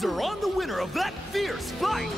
Eyes are on the winner of that fierce fight!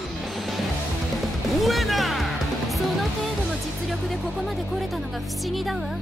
Winner! その程度の実力でここまで来れたのが不思議だわ!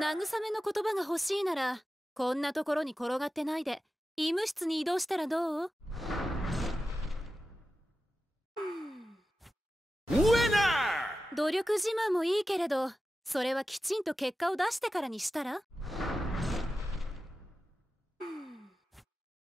慰めの言葉が欲しいならこんなところに転がってないで医務室に移動したらどう Winner! 努力自慢もいいけれどそれはきちんと結果を出してからにしたら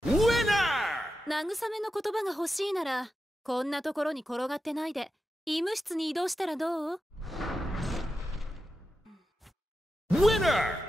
？Winner! 慰めの言葉が欲しいならこんなところに転がってないで医務室に移動したらどう!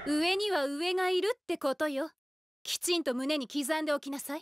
上には上がいるってことよきちんと胸に刻んでおきなさい!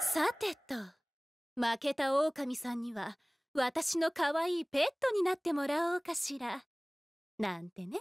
さてと負けた狼さんには私の可愛いペットになってもらおうかしら。なんてね!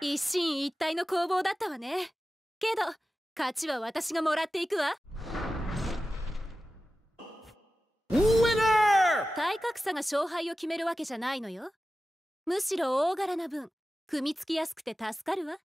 一進一退の攻防だったわね。けど勝ちは私がもらっていくわ。Winner! 体格差が勝敗を決めるわけじゃないのよ。むしろ大柄な分組みつきやすくて助かるわ